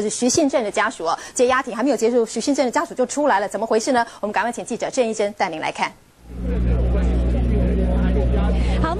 这是徐信正的家属哦，解押庭还没有结束，徐信正的家属就出来了，怎么回事呢？我们赶快请记者郑一珍带您来看。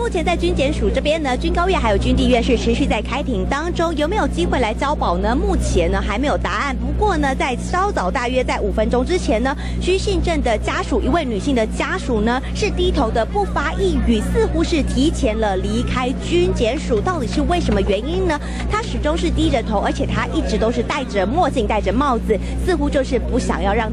目前在军检署这边呢，军高院还有军地院是持续在开庭当中，有没有机会来交保呢？目前呢还没有答案。不过呢，在稍早大约在五分钟之前呢，徐信正的家属一位女性的家属呢是低头的不发一语，似乎是提前了离开军检署。到底是为什么原因呢？她始终是低着头，而且她一直都是戴着墨镜、戴着帽子，似乎就是不想要让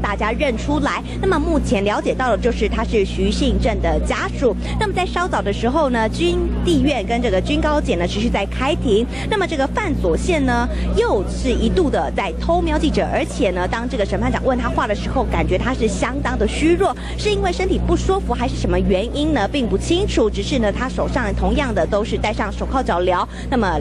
大家认出来。那么目前了解到的就是她是徐信正的家属。那么在稍早的时候。呢，呃军地院跟这个军高检呢持续在开庭。那么这个范左宪呢，又是一度的在偷瞄记者，而且呢，当这个审判长问他话的时候，感觉他是相当的虚弱，是因为身体不舒服还是什么原因呢？并不清楚。只是呢，他手上同样的都是戴上手铐脚镣，那么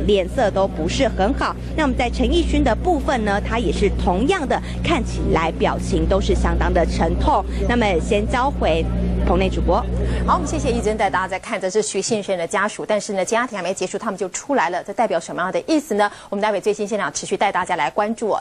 脸色都不是很好。那么在陈奕迅的部分呢，他也是同样的，看起来表情都是相当的沉痛。那么先交回同内主播。好，我们谢谢一真带大家在看的是徐先生的家属，但是呢，家庭还没结束，他们就出来了，这代表什么样的意思呢？我们待会最新现场持续带大家来关注。